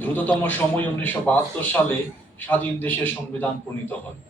দ্রুততম সময় উনিশশো বাহাত্তর সালে স্বাধীন দেশের সংবিধান প্রণীত হয়।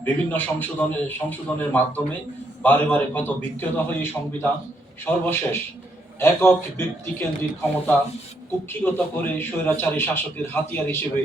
বিভিন্ন সংশোধনের সংশোধনের মাধ্যমে বারে বারে কত বিক্ষত হয় এই সংবিধান। সর্বশেষ একক ব্যক্তিকেন্দ্রিক ক্ষমতা কুক্ষিগত করে স্বৈরাচারী শাসকের হাতিয়ার হিসেবে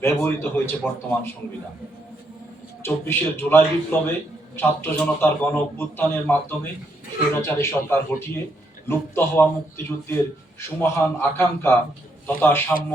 ব্যবহৃত হয়েছে বর্তমান সংবিধান। চব্বিশের জুলাই বিপ্লবে ছাত্র জনতার গণ অভ্যুত্থানের মাধ্যমে স্বৈরাচারী সরকার হটিয়ে লুপ্ত হওয়া মুক্তিযুদ্ধের সুমহান আকাঙ্ক্ষা তথা সাম্য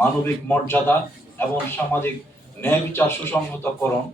মানবিক মর্যাদা এবং সামাজিক ন্যায় বিচার সুসংহতকরণ,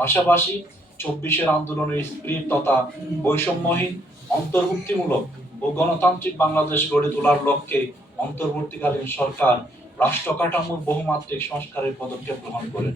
পাশাপাশি চব্বিশের আন্দোলনের স্পিরিট তথা বৈষম্যহীন, অন্তর্ভুক্তিমূলক ও গণতান্ত্রিক বাংলাদেশ গড়ে তোলার লক্ষ্যে অন্তর্বর্তীকালীন সরকার রাষ্ট্র কাঠামোর বহুমাত্রিক সংস্কারের পদক্ষেপ গ্রহণ করেন।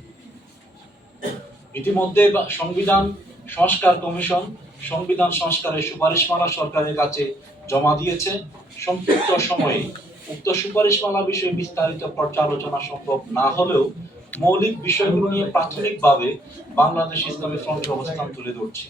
ইতিমধ্যে সংবিধান সংস্কার কমিশন সংবিধান সংস্কারের সুপারিশমালা সরকারের কাছে জমা দিয়েছে। সংক্ষিপ্ত সময়ে উক্ত সুপারিশমালা বিষয়ে বিস্তারিত পর্যালোচনা সম্ভব না হলেও মৌলিক বিষয়গুলো নিয়ে প্রাথমিকভাবে বাংলাদেশ ইসলামী ফ্রন্টের অবস্থান তুলে ধরছি।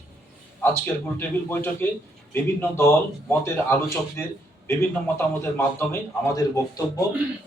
আজকের গোলটেবিল বৈঠকে বিভিন্ন দল, মতের আলোচকদের বিভিন্ন মতামতের মাধ্যমে আমাদের বক্তব্য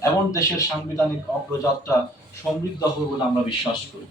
এবং দেশের সাংবিধানিক অগ্রযাত্রা সমৃদ্ধ হবে বলে আমরা বিশ্বাস করি।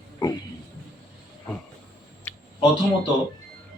প্রথমত,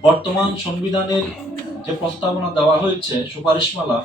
বর্তমান সংবিধানের যে প্রস্তাবনা দেওয়া হয়েছে সুপারিশমালা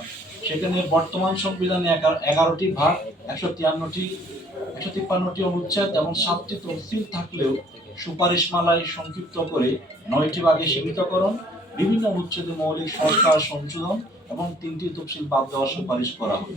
সেখানে বর্তমান সংবিধানে এগারো- এগারোটি ভাগ, একশো তিয়ান্নটি, একশো তিপ্পান্নটি অনুচ্ছেদ এবং সাতটি তফসিল থাকলেও সুপারিশমালায় সংক্ষিপ্ত করে নয়টি ভাগে সীমিতকরণ, বিভিন্ন অনুচ্ছেদে মৌলিক সংস্কার সংশোধন এবং তিনটি তফসিল বাদ দেওয়ার সুপারিশ করা হয়।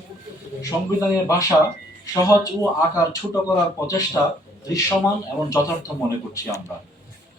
সংবিধানের ভাষা সহজ ও আকার ছোট করার প্রচেষ্টা দৃশ্যমান এবং যথার্থ মনে করছি আমরা।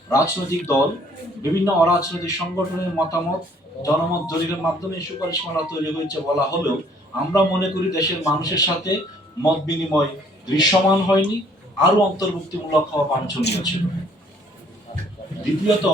রাজনৈতিক দল, বিভিন্ন অরাজনৈতিক সংগঠনের মতামত জনমত জরিপের মাধ্যমে সুপারিশমালা তৈরি হয়েছে বলা হলেও আমরা মনে করি দেশের মানুষের সাথে মত বিনিময় দৃশ্যমান হয়নি আরও অন্তর্ভুক্তিমূলক হওয়া বাঞ্ছনীয় ছিল। দ্বিতীয়ত,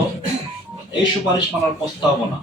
এই সুপারিশমালার প্রস্তাবনা।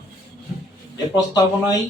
এ প্রস্তাবনায়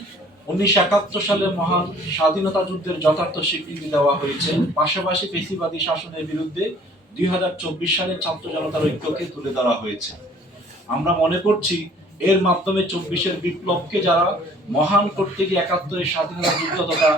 উনিশশো একাত্তর সালে মহান স্বাধীনতা যুদ্ধের যথার্থ স্বীকৃতি দেওয়া হয়েছে। পাশাপাশি পেশিবাদী শাসনের বিরুদ্ধে দুই হাজার চব্বিশ সালে ছাত্র জনতার ঐক্যকে তুলে ধরা হয়েছে। আমরা মনে করছি এর মাধ্যমে চব্বিশের বিপ্লবকে যারা মহান করতে গিয়ে একাত্তরের স্বাধীনতা যুদ্ধ তথা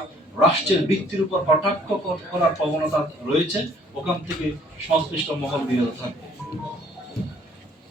রাষ্ট্রের ভিত্তির উপর কটাক্ষ করার প্রবণতা রয়েছে, ওখান থেকে সংশ্লিষ্ট মহল বিরত থাকবে।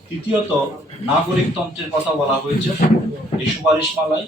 তৃতীয়ত, নাগরিকতন্ত্রের কথা বলা হয়েছে। এই সুপারিশমালায়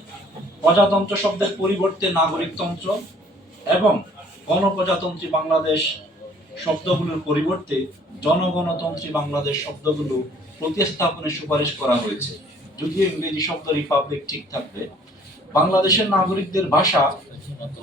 প্রজাতন্ত্র শব্দের পরিবর্তে নাগরিকতন্ত্র এবং গণপ্রজাতন্ত্রী বাংলাদেশ শব্দগুলোর পরিবর্তে জনগণতন্ত্রী বাংলাদেশ শব্দগুলো প্রতিস্থাপনের সুপারিশ করা হয়েছে। যদিও ইংরেজি শব্দ রিপাবলিক ঠিক থাকবে, বাংলাদেশের নাগরিকদের ভাষা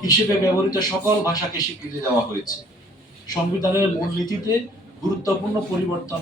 হিসেবে ব্যবহৃত সকল ভাষাকে স্বীকৃতি দেওয়া হয়েছে। সংবিধানের মূলনীতিতে গুরুত্বপূর্ণ পরিবর্তন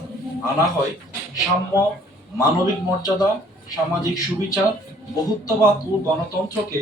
আনা হয়। সাম্য, মানবিক মর্যাদা, সামাজিক সুবিচার, বহুত্ববাদ ও গণতন্ত্রকে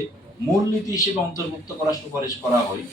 মূলনীতি হিসেবে অন্তর্ভুক্ত করার সুপারিশ করা হয়।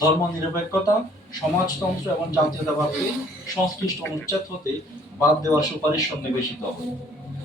ধর্ম নিরপেক্ষতা সমাজতন্ত্র এবং জাতীয়তাবাদকে সংশ্লিষ্ট অনুচ্ছেদ হতে বাদ দেওয়ার সুপারিশ সন্নিবেশিত হয়।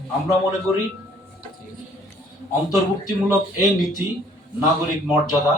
আমরা মনে করি অন্তর্ভুক্তিমূলক এই নীতি নাগরিক মর্যাদা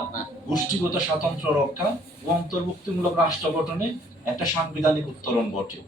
গোষ্ঠীগত স্বাতন্ত্র্য রক্ষা ও অন্তর্ভুক্তিমূলক রাষ্ট্র গঠনে একটা সাংবিধানিক উত্তরণ ঘটে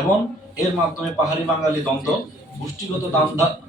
এবং এর মাধ্যমে পাহাড়ি বাঙালি দ্বন্দ্ব গোষ্ঠীগত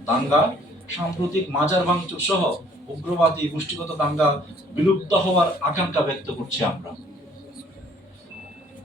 দাঙ্গা সাম্প্রতিক মাজার ভাঙচুর সহ উগ্রবাদী গোষ্ঠীগত দাঙ্গা বিলুপ্ত হওয়ার আকাঙ্ক্ষা ব্যক্ত করছি আমরা।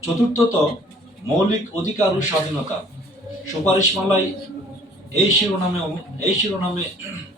চতুর্থত মৌলিক অধিকার ও স্বাধীনতা সুপারিশমালায় এই শিরোনামে এই শিরোনামে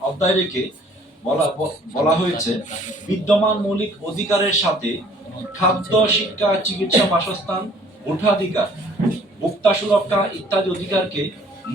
অধ্যায় রেখে বলা বলা হয়েছে, বিদ্যমান মৌলিক অধিকারের সাথে খাদ্য, শিক্ষা, চিকিৎসা, বাসস্থান, ভোটাধিকার, ভোক্তা সুরক্ষা ইত্যাদি অধিকারকে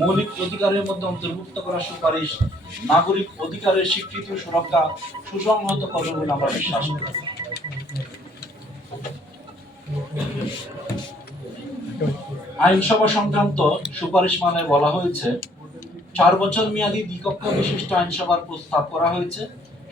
মৌলিক অধিকারের মধ্যে অন্তর্ভুক্ত করার সুপারিশ নাগরিক অধিকারের স্বীকৃতি সুরক্ষা সুসংহত করবে বলে আমরা বিশ্বাস করি। আইনসভা সংক্রান্ত সুপারিশ মানে বলা হয়েছে চার বছর মেয়াদী দ্বিকক্ষ বিশিষ্ট আইনসভার প্রস্তাব করা হয়েছে।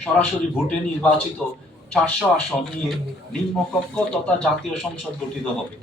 সরাসরি ভোটে নির্বাচিত চারশো আসন নিয়ে নিম্নকক্ষ তথা জাতীয় সংসদ গঠিত হবে।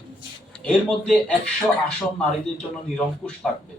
এর মধ্যে একশো আসন নারীদের জন্য নিরঙ্কুশ থাকবে।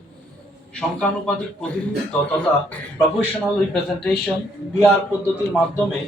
সংখ্যানুপাতিক প্রতিনিধিত্ব তথা প্রফেশনাল রিপ্রেজেন্টেশন পিআর পদ্ধতির মাধ্যমে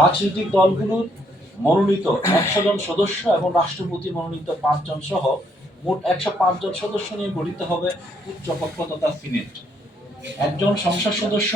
রাজনৈতিক দলগুলোর মনোনীত একশো জন সদস্য এবং রাষ্ট্রপতি মনোনীত পাঁচজন সহ মোট একশো পাঁচজন সদস্য নিয়ে গঠিত হবে উচ্চকক্ষ তথা সিনেট। একজন সংসদ সদস্য,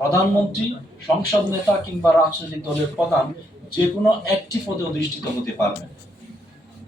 প্রধানমন্ত্রী, সংসদ নেতা কিংবা রাজনৈতিক দলের প্রধান যে কোনো একটি পদে অধিষ্ঠিত হতে পারবেন।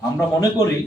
আমরা মনে করি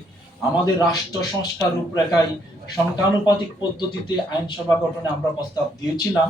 আমাদের রাষ্ট্র সংস্কার রূপরেখায় সংখ্যানুপাতিক পদ্ধতিতে আইনসভা গঠনে আমরা প্রস্তাব দিয়েছিলাম।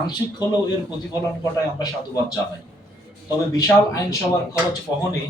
আংশিক হলেও এর প্রতিফলন ঘটায় আমরা সাধুবাদ জানাই। তবে বিশাল আইনসভার খরচ বহনে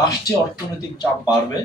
রাষ্ট্রীয় অর্থনৈতিক চাপ বাড়বে।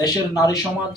দেশের নারী সমাজ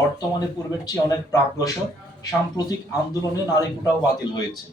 বর্তমানে পূর্বের চেয়ে অনেক প্রাগ্রসর সাম্প্রতিক আন্দোলনে নারী কোটাও বাতিল হয়েছে।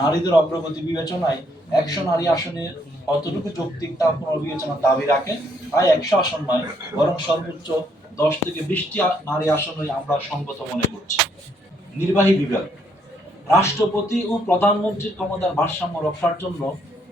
নারীদের অগ্রগতি বিবেচনায় একশো নারী আসনে কতটুকু যৌক্তিক তা পুনর্বিবেচনার দাবি রাখে, তাই একশো আসন নয়, বরং সর্বোচ্চ দশ থেকে বিশটি নারী আসনই আমরা সঙ্গত মনে করছি। নির্বাহী বিভাগ। রাষ্ট্রপতি ও প্রধানমন্ত্রীর ক্ষমতার ভারসাম্য রক্ষার জন্য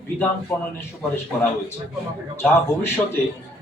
বিধান প্রণয়নের সুপারিশ করা হয়েছে, যা ভবিষ্যতে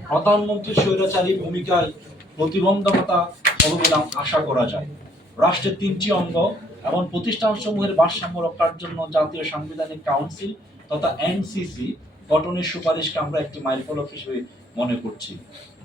প্রধানমন্ত্রীর স্বৈরাচারী ভূমিকায় প্রতিবন্ধকতা হবে আশা করা যায়। রাষ্ট্রের তিনটি অঙ্গ এবং প্রতিষ্ঠানসমূহের ভারসাম্য রক্ষার জন্য জাতীয় সাংবিধানিক কাউন্সিল তথা এনসিসি গঠনের সুপারিশকে আমরা একটি মাইলফলক হিসেবে মনে করছি।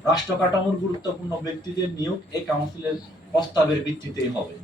রাষ্ট্র কাঠামোর গুরুত্বপূর্ণ ব্যক্তিদের নিয়োগ এই কাউন্সিলের প্রস্তাবের ভিত্তিতেই হবে।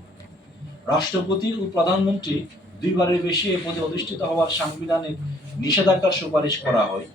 রাষ্ট্রপতি ও প্রধানমন্ত্রী দুইবারের বেশি এ পদে অধিষ্ঠিত হওয়ার সাংবিধানিক নিষেধাজ্ঞার সুপারিশ করা হয়।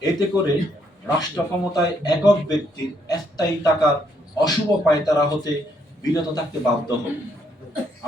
এতে করে রাষ্ট্র ক্ষমতায় একক ব্যক্তির স্থায়ী টাকার অশুভ পায়তারা হতে বিরত থাকতে বাধ্য হবে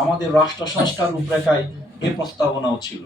আমাদের রাষ্ট্র সংস্কার রূপরেখায় এ প্রস্তাবনাও ছিল।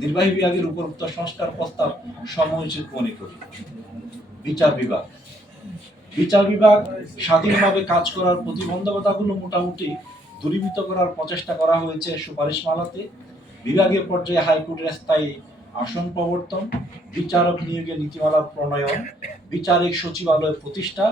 নির্বাহী বিভাগের উপরোক্ত সংস্কার প্রস্তাব সময়োচিত মনে করি। বিচার বিভাগ। বিচার বিভাগ স্বাধীনভাবে কাজ করার প্রতিবন্ধকতাগুলো মোটামুটি দূরীভূত করার প্রচেষ্টা করা হয়েছে সুপারিশ সুপারিশমালাতে। বিভাগীয় পর্যায়ে হাইকোর্টের স্থায়ী আসন প্রবর্তন, বিচারক নিয়োগে নীতিমালা প্রণয়ন, বিচারিক সচিবালয় প্রতিষ্ঠা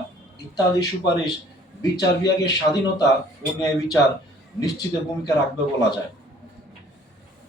ইত্যাদি সুপারিশ বিচার বিভাগের স্বাধীনতা ও ন্যায় বিচার নিশ্চিত ভূমিকা রাখবে বলা যায়।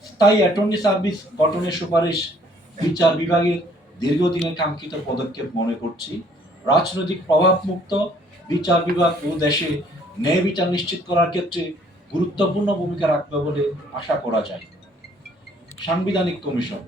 স্থায়ী অ্যাটর্নি সার্ভিস গঠনের সুপারিশ বিচার বিভাগের দীর্ঘদিনের কাঙ্ক্ষিত পদক্ষেপ মনে করছি। রাজনৈতিক প্রভাবমুক্ত বিচার বিভাগ ও দেশে ন্যায় বিচার নিশ্চিত করার ক্ষেত্রে গুরুত্বপূর্ণ ভূমিকা রাখবে বলে আশা করা যায়। সাংবিধানিক কমিশন।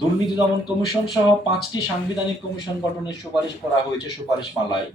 দুর্নীতি দমন কমিশন সহ পাঁচটি সাংবিধানিক কমিশন গঠনের সুপারিশ করা হয়েছে সুপারিশ মালায়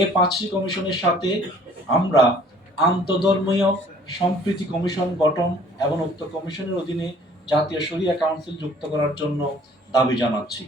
এই পাঁচটি কমিশনের সাথে আমরা আন্তধর্মীয় সম্প্রীতি কমিশন গঠন এবং উক্ত কমিশনের অধীনে জাতীয় শরিয়া কাউন্সিল যুক্ত করার জন্য দাবি জানাচ্ছি।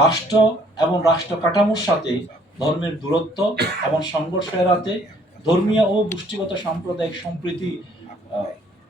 রাষ্ট্র এবং রাষ্ট্র কাঠামোর সাথে ধর্মের দূরত্ব এবং সংঘর্ষ এড়াতে ধর্মীয় ও গোষ্ঠীগত সাম্প্রদায়িক সম্প্রীতি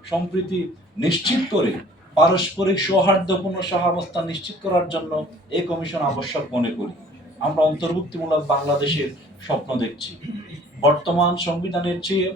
সম্প্রীতি নিশ্চিত করে পারস্পরিক সৌহার্দ্যপূর্ণ সহাবস্থান নিশ্চিত করার জন্য এই কমিশন আবশ্যক মনে করি। আমরা অন্তর্ভুক্তিমূলক বাংলাদেশের স্বপ্ন দেখছি। বর্তমান সংবিধানের চেয়ে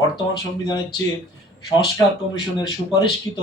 বর্তমান সংবিধানের চেয়ে সংস্কার কমিশনের সুপারিশকৃত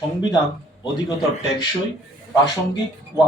সংবিধান অধিকতর টেকসই, প্রাসঙ্গিক ও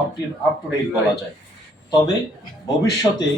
আপ টু ডেট বলা যায়। তবে ভবিষ্যতে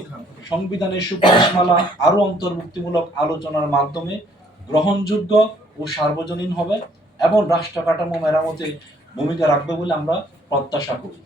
সংবিধানের সুপারিশমালা আরও অন্তর্ভুক্তিমূলক আলোচনার মাধ্যমে গ্রহণযোগ্য ও সার্বজনীন হবে এবং রাষ্ট্র কাঠামো মেরামতে ভূমিকা রাখবে বলে আমরা প্রত্যাশা করি।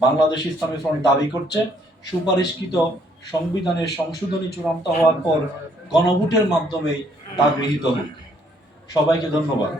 বাংলাদেশ ইসলামী ফ্রন্ট দাবি করছে সুপারিশকৃত সংবিধানের সংশোধনী চূড়ান্ত হওয়ার পর গণভোটের মাধ্যমে তা গৃহীত হোক। সবাইকে ধন্যবাদ।